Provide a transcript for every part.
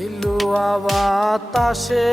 লিলুয়া বাতাসে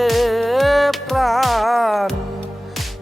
প্রাণ।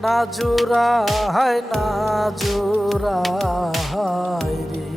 না জুরা জুড়ায়, না জুড়ায় রে।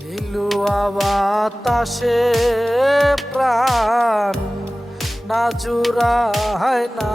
লিলুয়া বাতাসে প্রাণ। না জুরা জুড়ায়, না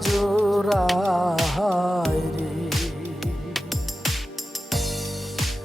জুড়ায় রে।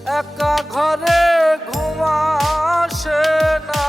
একা ঘরে ঘুমাসে না।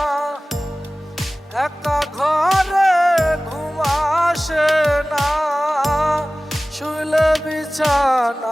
একা ঘরে ঘুমাসে না। শুলে বিছানায়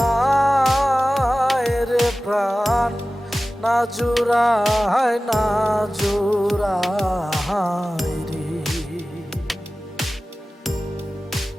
রে প্রাণ না জুড়ায় না জুড়ায় রে।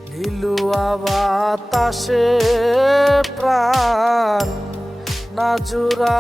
লিলুয়া বাতাসে প্রাণ না জুরা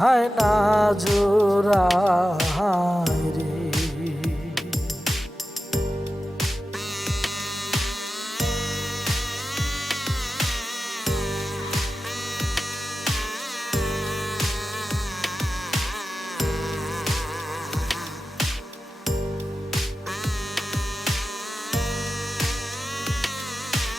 হায় না জুরা হায় রে।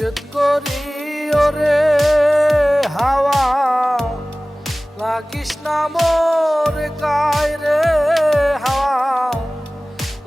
নিষেধ করি, ওরে হাওয়া। লাগিস না মোর গায় রে হাওয়া।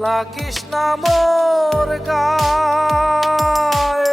লাগিস না মোর গায়।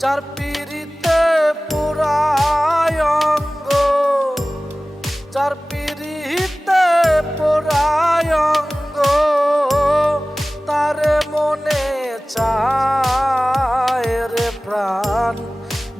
চার পিড়িতে পুরায় অঙ্গ চার পিড়িতে পুরায় অঙ্গ, তারে মনে প্রাণ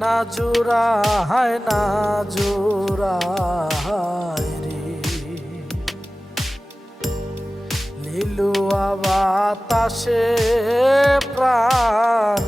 না জুড়ায় না জুড়ায় রে। লিলুয়া বাতাসে প্রাণ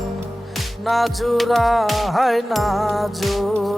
না জুড়ায় না জুড়ায়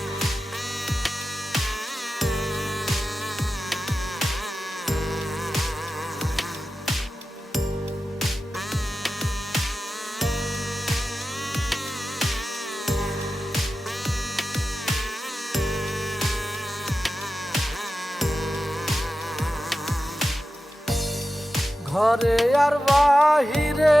ঘরে আর বাহিরে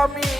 আমি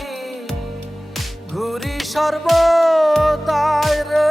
ঘুরি সর্বদাই রে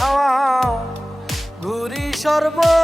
হাওয়া। ঘুরি সর্বদাই।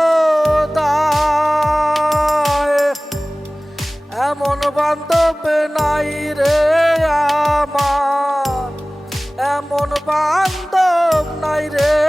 এমন বান্ধব নাই রে আমার। এমন বান্ধব নাই রে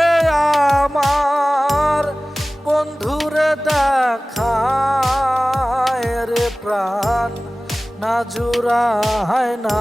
প্রাণ না জুড়ায় না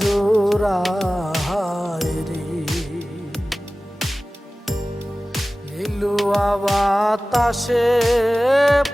জুড়ায় রে। লিলুয়া বাতাসে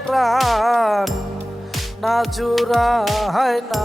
প্রাণ, না জুড়ায় না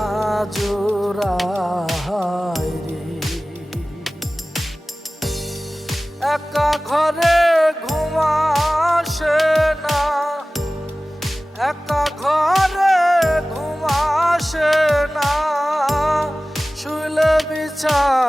জুড়ায় রে। একা ঘরে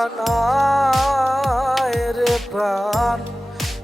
বিছানায় রে প্রাণ।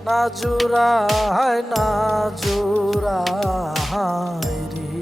না জুড়ায় না জুড়ায় রে।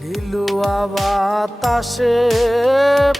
লিলুয়া বাতাসে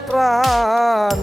প্রাণ।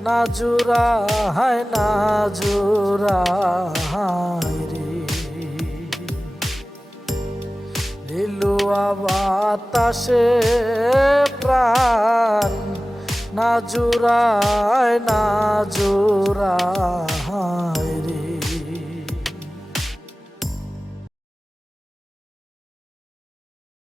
না জুড়ায় না জুড়ায় রে। লিলুয়া বাতাসে প্রাণ। না জুড়ায় না জুড়ায়।